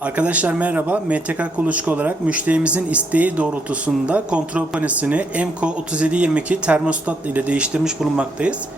Arkadaşlar merhaba. MTK Kuluçka olarak müşterimizin isteği doğrultusunda kontrol panesini MCO 3722 termostat ile değiştirmiş bulunmaktayız.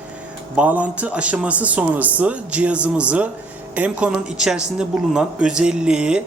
Bağlantı aşaması sonrası cihazımızı MCO'nun içerisinde bulunan özelliği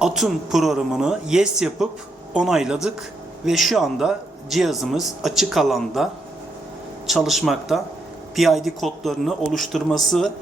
Atun programını yes yapıp onayladık ve şu anda cihazımız açık alanda çalışmakta. PID kodlarını oluşturması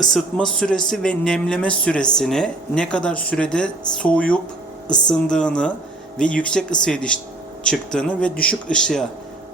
ısıtma süresi ve nemleme süresini ne kadar sürede soğuyup ısındığını ve yüksek ısıya çıktığını ve düşük ısıya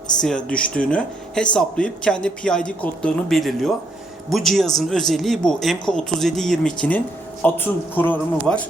ısıya düştüğünü hesaplayıp kendi PID kodlarını belirliyor. Bu cihazın özelliği bu. MK3722'nin Atun programı var.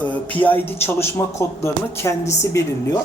E, PID çalışma kodlarını kendisi belirliyor.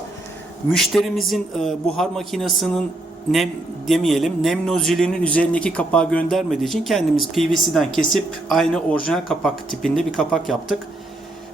Müşterimizin e, buhar makinesinin nem demeyelim nem nozilinin üzerindeki kapağı göndermediği için kendimiz PVC'den kesip aynı orijinal kapak tipinde bir kapak yaptık.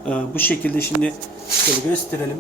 E, bu şekilde şimdi şöyle gösterelim.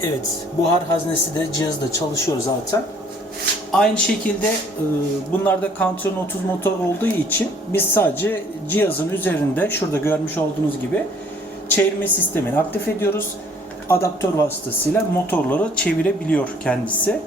Evet buhar haznesi de cihazda çalışıyor zaten. Aynı şekilde e, bunlarda Counter'ın 30 motor olduğu için biz sadece cihazın üzerinde şurada görmüş olduğunuz gibi çevirme sistemini aktif ediyoruz. Adaptör vasıtasıyla motorları çevirebiliyor kendisi.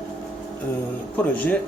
E, proje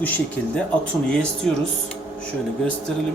bu şekilde. Atun'u istiyoruz. Şöyle gösterelim.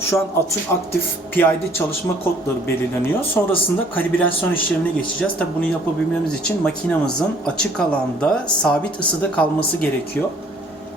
Şu an Atun aktif PID çalışma kodları belirleniyor. Sonrasında kalibrasyon işlemine geçeceğiz. Tabi bunu yapabilmemiz için makinamızın açık alanda sabit ısıda kalması gerekiyor.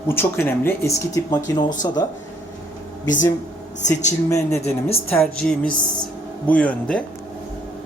Bu çok önemli. Eski tip makine olsa da bizim seçilme nedenimiz, tercihimiz bu yönde.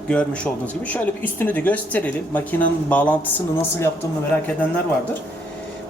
Görmüş olduğunuz gibi. Şöyle bir üstünü de gösterelim. Makinenin bağlantısını nasıl yaptığımı merak edenler vardır.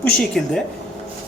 Bu şekilde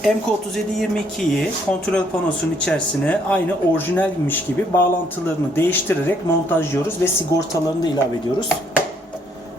MK3722'yi kontrol panosunun içerisine aynı orijinalmiş gibi bağlantılarını değiştirerek montajlıyoruz ve sigortalarını da ilave ediyoruz.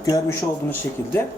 Görmüş olduğunuz şekilde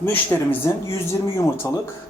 müşterimizin 120 yumurtalık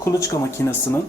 kuluçka makinesinin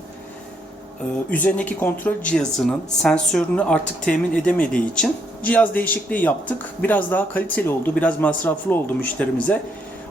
e, üzerindeki kontrol cihazının sensörünü artık temin edemediği için cihaz değişikliği yaptık. Biraz daha kaliteli oldu, biraz masraflı oldu müşterimize.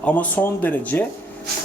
Ama son derece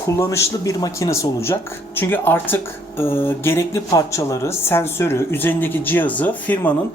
kullanışlı bir makinesi olacak. Çünkü artık e, gerekli parçaları, sensörü, üzerindeki cihazı firmanın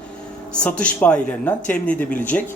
satış bayilerinden temin edebilecek.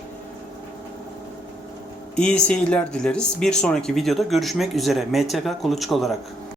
İyi seyirler dileriz. Bir sonraki videoda görüşmek üzere. MTK Kuluçka olarak.